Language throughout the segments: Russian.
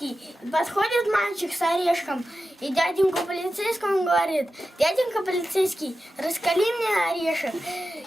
полицейский. Подходит мальчик с орешком, и дяденька полицейскому говорит, дяденька полицейский, раскали мне орешек.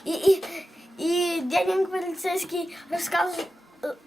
И, и, и дяденька полицейский раскол,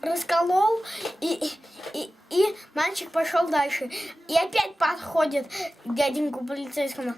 расколол, и, и, и мальчик пошел дальше. И опять подходит к дяденьку полицейскому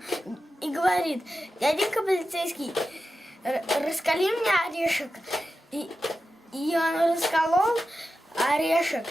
и говорит, дяденька полицейский, раскали мне орешек. И, и он расколол орешек.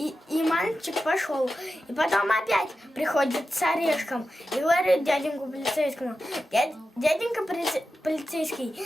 И, и мальчик пошел. И потом опять приходит с орешком и говорит дяденьку полицейскому, «Дядь- дяденька полице- полицейский,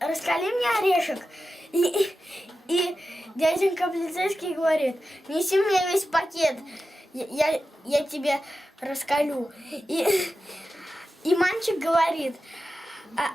раскали мне орешек. И, и, и дяденька полицейский говорит, неси мне весь пакет, я, я, я тебе раскалю. И, и мальчик говорит, а,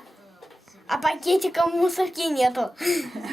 а пакетика мусорки нету.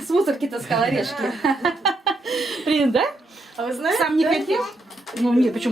С мусорки таскал орешки. Блин, да? А вы знаете? Сам не хотел? Ну нет, почему?